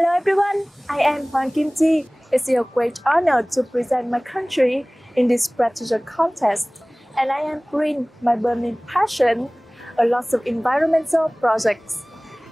Hello everyone, I am Hoàng Kim Chi. It's a great honor to present my country in this prestigious contest, and I am bringing my burning passion, a lot of environmental projects,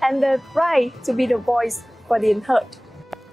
and the right to be the voice for the unheard.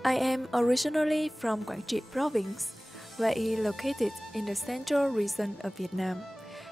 I am originally from Trị province, where it is located in the central region of Vietnam.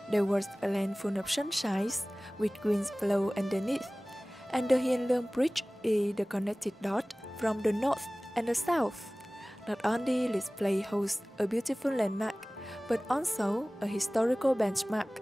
There was a land full of sunshine with greens flow underneath, and the Hiền Lương Bridge is the connected dot from the north and the south. Not only this place hosts a beautiful landmark, but also a historical benchmark,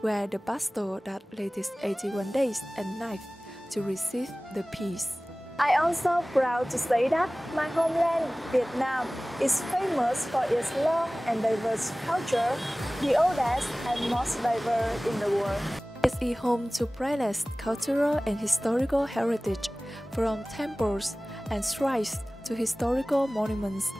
where the pastor that latest 81 days and nights to receive the peace. I also proud to say that my homeland, Vietnam, is famous for its long and diverse culture, the oldest and most diverse in the world. It is home to priceless cultural and historical heritage, from temples and shrines to historical monuments,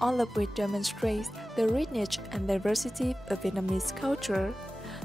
all of which demonstrate the richness and diversity of Vietnamese culture.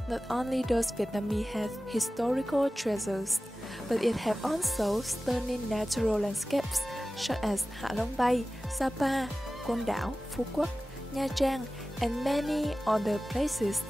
Not only does Vietnam have historical treasures, but it has also stunning natural landscapes such as Hạ Long Bay, Sapa, Côn Đảo, Phú Quốc, Nha Trang, and many other places.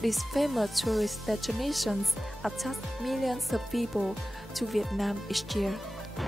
These famous tourist destinations attract millions of people to Vietnam each year.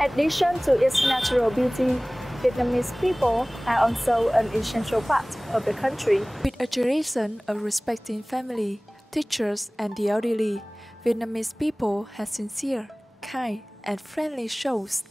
Addition to its natural beauty, Vietnamese people are also an essential part of the country. With a tradition of respecting family, teachers, and the elderly, Vietnamese people have sincere, kind, and friendly shows.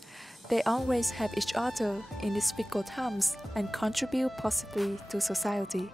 They always help each other in difficult times and contribute positively to society.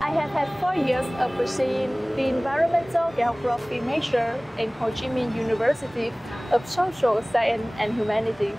I have had four years of pursuing the environmental geography major in Ho Chi Minh University of Social Science and Humanity.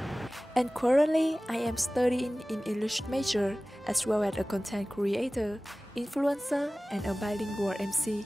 And currently, I am studying in English major as well as a content creator, influencer, and a bilingual MC.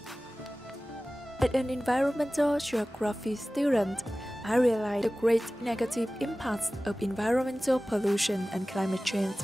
As an environmental geography student, I realized the great negative impacts of environmental pollution and climate change.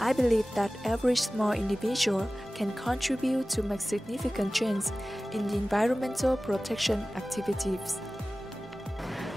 I believe that every small individual can contribute to make significant change in the environmental protection activities.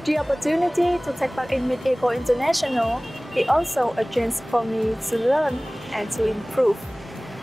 The opportunity to take part in Miss Eco International is also a chance for me to learn and to improve.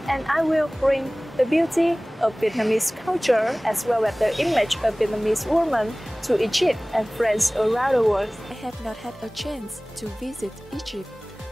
And I will bring the beauty of Vietnamese culture as well as the image of Vietnamese women to Egypt and friends around the world. I have not had a chance to visit Egypt,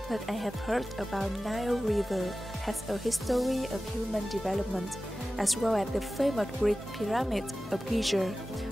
but I have heard about Nile River has a history of human development, as well as the famous Great Pyramid of Giza,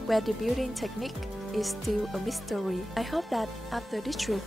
where the building technique is still a mystery. I hope that after this trip,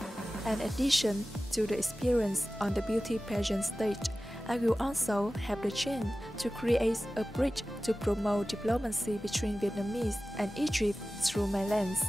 in addition to the experience on the beauty pageant stage, I will also have the chance to create a bridge to promote diplomacy between Vietnamese and Egypt through my lens.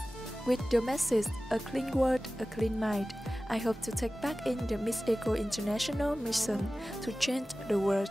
With the message A Clean World, A Clean Mind, I hope to take back in the Miss Eco International mission to change the world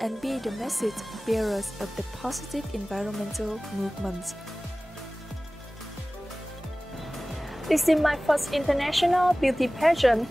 and be the message bearers of the positive environmental movement. This is my first international beauty pageant,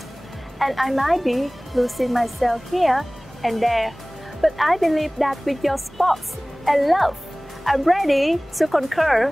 and I might be losing myself here and there. But I believe that with your sports and love, I'm ready to conquer.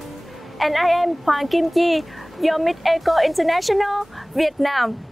And I am Hoàng Kim Chi, your Mid Eco International Việt Nam.